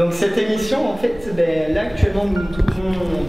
Donc cette émission, en fait, ben, là actuellement nous nous trouvons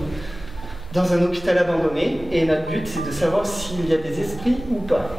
dans un hôpital abandonné et notre but c'est de savoir s'il y a des esprits ou pas.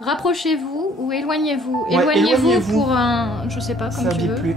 Rapprochez-vous ou éloignez-vous. Ouais, éloignez-vous pour un. Je sais pas, comme Ça tu vit veux. plus.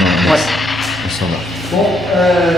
Non, Ouais. on s'en va. Bon, euh,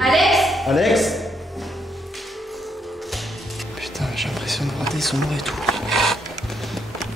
Alex? Alex? J'ai l'impression de rater son nom et tout.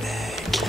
Mec.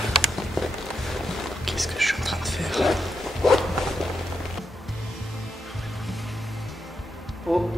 Qu'est-ce que je suis en train de faire? Oh